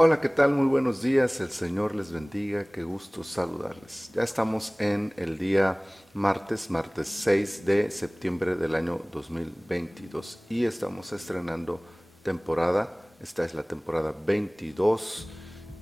Hola, ¿qué tal? Muy buenos días. El Señor les bendiga. Qué gusto saludarles. Ya estamos en el día martes, martes 6 de septiembre del año 2022 y estamos estrenando temporada. Esta es la temporada 22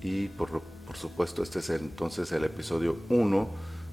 y por, por supuesto este es entonces el episodio 1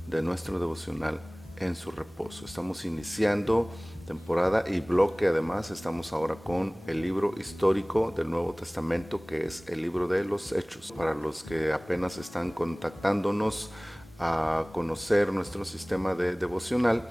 de nuestro devocional en su reposo. Estamos iniciando temporada y bloque además. Estamos ahora con el libro histórico del Nuevo Testamento que es el libro de los Hechos. Para los que apenas están contactándonos a conocer nuestro sistema de devocional,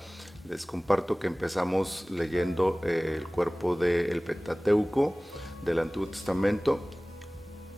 les comparto que empezamos leyendo eh, el cuerpo del Pentateuco del Antiguo Testamento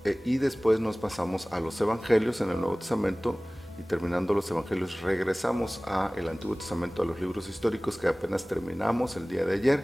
eh, y después nos pasamos a los Evangelios en el Nuevo Testamento y terminando los evangelios regresamos a el Antiguo Testamento, a los libros históricos que apenas terminamos el día de ayer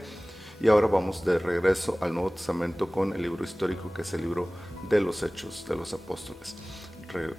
y ahora vamos de regreso al Nuevo Testamento con el libro histórico que es el libro de los Hechos de los Apóstoles.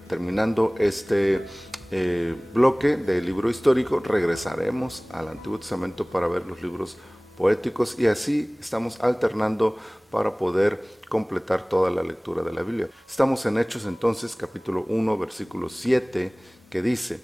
terminando este eh, bloque del libro histórico regresaremos al Antiguo Testamento para ver los libros poéticos y así estamos alternando para poder completar toda la lectura de la Biblia. Estamos en Hechos entonces capítulo 1 versículo 7 que dice,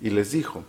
y les dijo,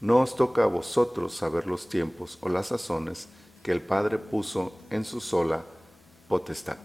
no os toca a vosotros saber los tiempos o las sazones que el Padre puso en su sola potestad.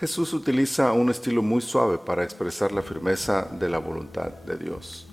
Jesús utiliza un estilo muy suave para expresar la firmeza de la voluntad de Dios.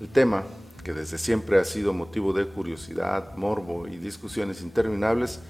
El tema que desde siempre ha sido motivo de curiosidad, morbo y discusiones interminables,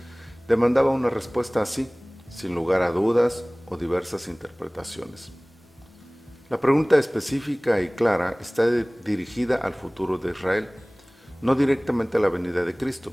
demandaba una respuesta así, sin lugar a dudas o diversas interpretaciones. La pregunta específica y clara está dirigida al futuro de Israel, no directamente a la venida de Cristo,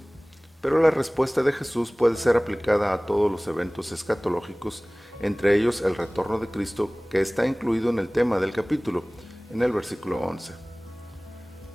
pero la respuesta de Jesús puede ser aplicada a todos los eventos escatológicos, entre ellos el retorno de Cristo, que está incluido en el tema del capítulo, en el versículo 11.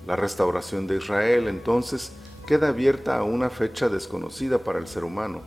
La restauración de Israel entonces queda abierta a una fecha desconocida para el ser humano,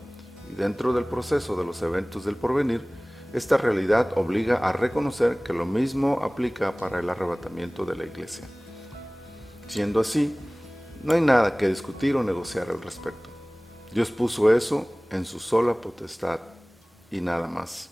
y dentro del proceso de los eventos del porvenir, esta realidad obliga a reconocer que lo mismo aplica para el arrebatamiento de la iglesia. Siendo así, no hay nada que discutir o negociar al respecto. Dios puso eso en su sola potestad y nada más.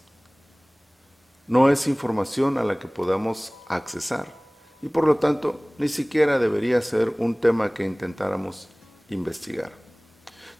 No es información a la que podamos accesar y por lo tanto ni siquiera debería ser un tema que intentáramos investigar.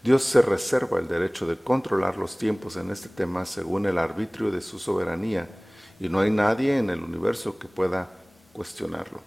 Dios se reserva el derecho de controlar los tiempos en este tema según el arbitrio de su soberanía y no hay nadie en el universo que pueda cuestionarlo.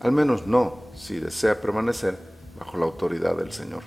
Al menos no si desea permanecer bajo la autoridad del Señor.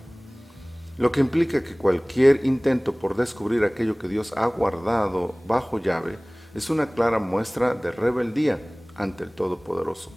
Lo que implica que cualquier intento por descubrir aquello que Dios ha guardado bajo llave es una clara muestra de rebeldía ante el Todopoderoso.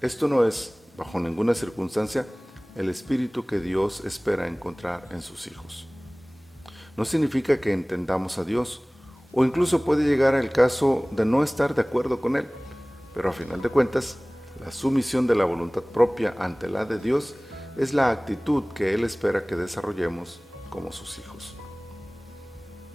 Esto no es, bajo ninguna circunstancia, el espíritu que Dios espera encontrar en sus hijos. No significa que entendamos a Dios, o incluso puede llegar al caso de no estar de acuerdo con Él, pero a final de cuentas, la sumisión de la voluntad propia ante la de Dios es la actitud que Él espera que desarrollemos como sus hijos.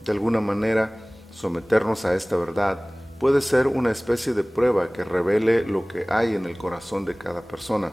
De alguna manera, someternos a esta verdad puede ser una especie de prueba que revele lo que hay en el corazón de cada persona,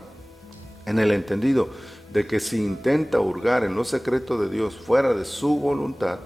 en el entendido de que si intenta hurgar en lo secreto de Dios fuera de su voluntad,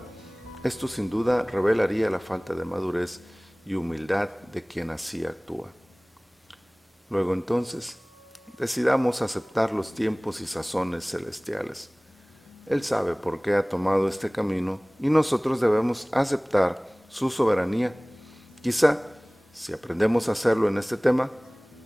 esto sin duda revelaría la falta de madurez y humildad de quien así actúa. Luego entonces, decidamos aceptar los tiempos y sazones celestiales. Él sabe por qué ha tomado este camino y nosotros debemos aceptar su soberanía Quizá, si aprendemos a hacerlo en este tema,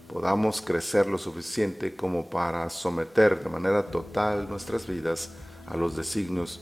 podamos crecer lo suficiente como para someter de manera total nuestras vidas a los designios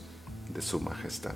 de su majestad.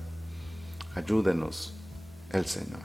Ayúdenos el Señor.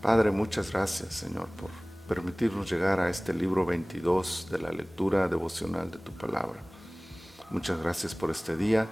Padre, muchas gracias, Señor, por permitirnos llegar a este libro 22 de la lectura devocional de tu palabra. Muchas gracias por este día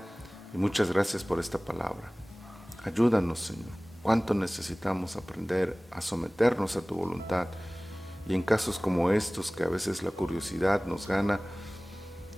y muchas gracias por esta palabra. Ayúdanos, Señor cuánto necesitamos aprender a someternos a tu voluntad. Y en casos como estos, que a veces la curiosidad nos gana,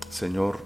Señor,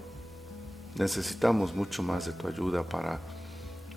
necesitamos mucho más de tu ayuda para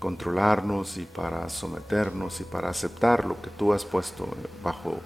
controlarnos y para someternos y para aceptar lo que tú has puesto bajo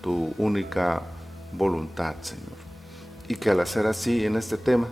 tu única voluntad, Señor. Y que al hacer así en este tema,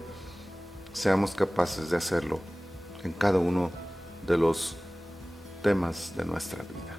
seamos capaces de hacerlo en cada uno de los temas de nuestra vida.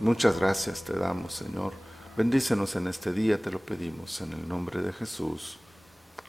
Muchas gracias te damos, Señor. Bendícenos en este día, te lo pedimos en el nombre de Jesús.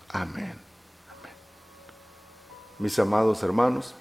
Amén. Amén. Mis amados hermanos,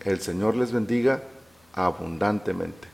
el Señor les bendiga abundantemente.